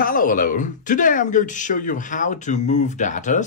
Hello, hello. Today I'm going to show you how to move data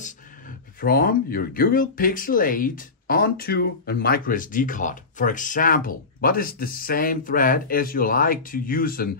from your Google Pixel 8 onto a micro SD card. For example, what is the same thread as you like to use a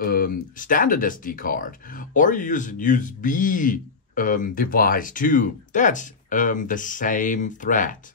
um, standard SD card or you use a USB um, device too. That's um, the same thread.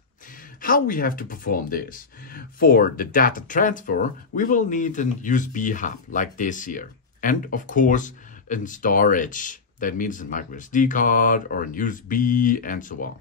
How we have to perform this? For the data transfer, we will need an USB hub like this here. And of course, in storage. That means a micro SD card or a USB and so on.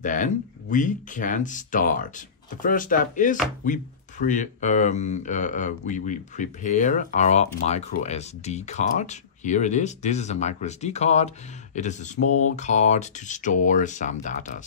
Then we can start. The first step is we pre um, uh, uh, we, we prepare our micro SD card. Here it is. This is a micro SD card. It is a small card to store some data.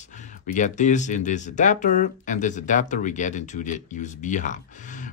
We get this in this adapter, and this adapter we get into the USB hub.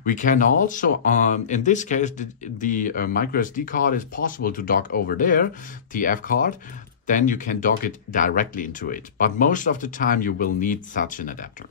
We can also, um, in this case, the, the uh, micro SD card is possible to dock over there, the F card. Then you can dock it directly into it. But most of the time you will need such an adapter.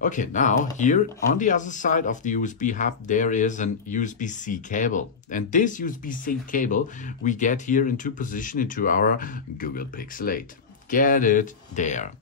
Okay, now here on the other side of the USB hub, there is an USB-C cable. And this USB-C cable we get here into position into our Google Pixel 8. Get it there.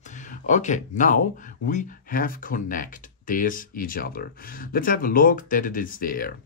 Okay, now we have connect this each other. Let's have a look that it is there.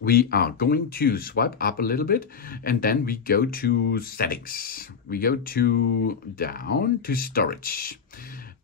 We are going to swipe up a little bit and then we go to settings. We go to down to storage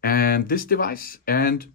and this device and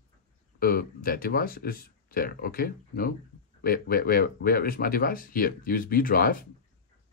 uh, that device is there. Okay, no, where, where, where, where is my device? Here, USB drive.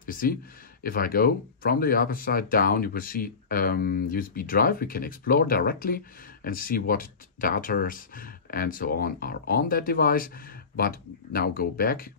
You see, if I go from the upper side down, you will see um, USB drive. We can explore directly and see what data and so on are on that device. But now go back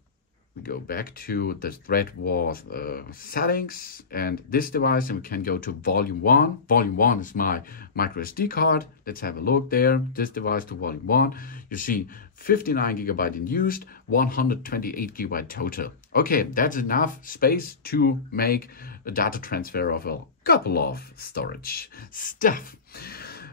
we go back to the thread was uh, settings and this device and we can go to volume one. Volume one is my micro sd card. Let's have a look there. This device to volume one. You see 59 gigabyte in used 128 gigabyte total. Okay that's enough space to make a data transfer of a couple of storage stuff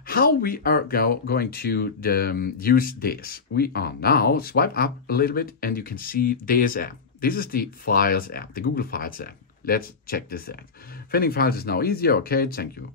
how we are go, going to um, use this. We are now swipe up a little bit and you can see this app. This is the Files app, the Google Files app. Let's check this out. Finding files is now easier. Okay, thank you.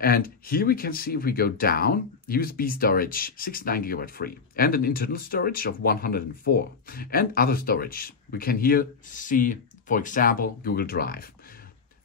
And here we can see if we go down, USB storage 69 gigabyte free and an internal storage of 104 and other storage. We can here see, for example, Google Drive.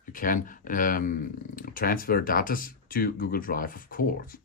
You can um, transfer data to Google Drive, of course.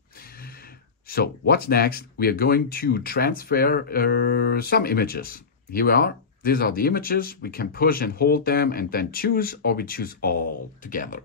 So what's next? We are going to transfer uh, some images. Here we are. These are the images. We can push and hold them and then choose or we choose all together.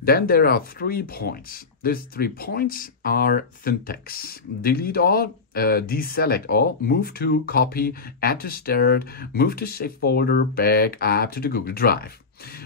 Then there are three points. These three points are syntax. Delete all, uh, deselect all, move to copy, add to start, move to Safe folder, back up to the Google Drive.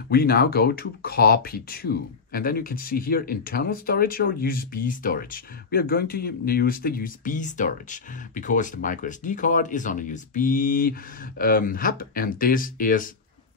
We now go to copy to, and then you can see here internal storage or USB storage. We are going to use the USB storage because the micro SD card is on a USB um, hub, and this is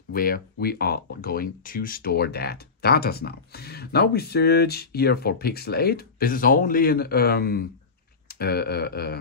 where we are going to store that data now. Now we search here for Pixel 8. This is only an um, uh, uh, uh,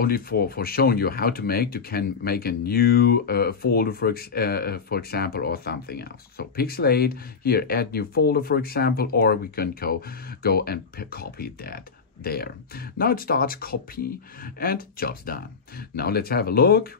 only for, for showing you how to make, you can make a new uh, folder, for, ex uh, uh for example, or something else. So Pixel 8, here, add new folder, for example, or we can go, go and copy that there. Now it starts copy and job's done. Now let's have a look.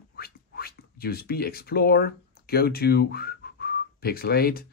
USB Explorer, go to Pixel 8,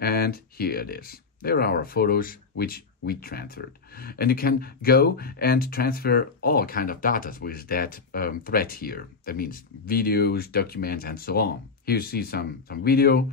and here it is. There are our photos which we transferred. And you can go and transfer all kind of data with that um, thread here. That means videos, documents, and so on. Here you see some, some video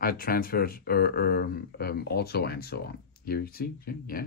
I transferred or, um, um, also and so on. Here you see, okay, yeah,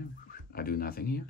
I do nothing here.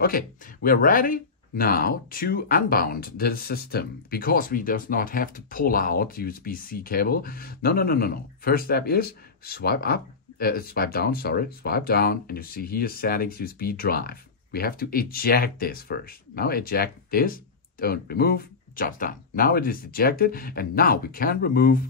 Okay, we're ready now to unbound the system because we does not have to pull out USB-C cable. No, no, no, no, no. First step is swipe up uh, swipe down, sorry, swipe down, and you see here settings USB drive. We have to eject this first. Now eject this, don't remove, just done. Now it is ejected, and now we can remove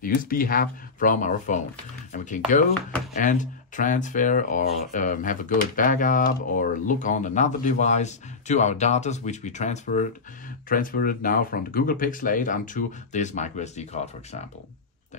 the USB hub from our phone. And we can go and transfer or um, have a good backup or look on another device to our data, which we transferred, transferred now from the Google Pixel 8 onto this micro SD card, for example.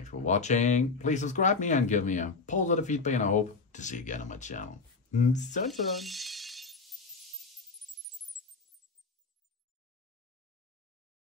Thanks. For watching. Please subscribe me and give me a positive feedback and I hope to see you again on my channel. Mm, so, so.